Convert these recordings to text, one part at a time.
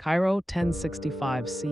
Cairo 1065 CE.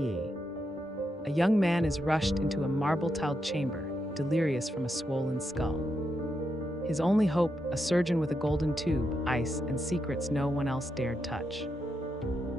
A young man is rushed into a marble tiled chamber, delirious from a swollen skull. His only hope, a surgeon with a golden tube, ice, and secrets no one else dared touch.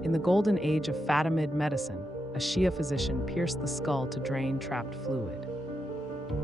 In the golden age of Fatimid medicine, a Shia physician pierced the skull to drain trapped fluid.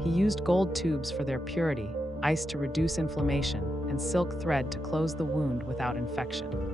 He used gold tubes for their purity, ice to reduce inflammation, and silk thread to close the wound without infection.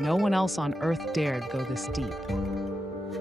No one else on earth dared go this deep.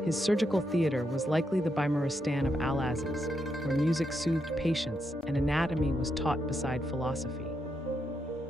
His surgical theater was likely the Bimaristan of Al Aziz, where music soothed patients and anatomy was taught beside philosophy.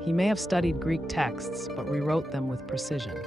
He may have studied Greek texts, but rewrote them with precision.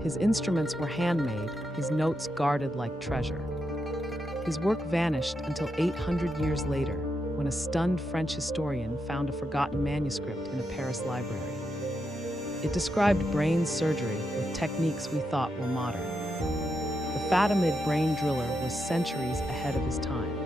His instruments were handmade, his notes guarded like treasure. His work vanished until 800 years later, when a stunned French historian found a forgotten manuscript in a Paris library. It described brain surgery with techniques we thought were modern. The Fatimid brain driller was centuries ahead of his time.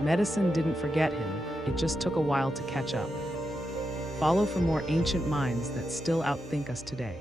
Medicine didn't forget him, it just took a while to catch up. Follow for more ancient minds that still outthink us today.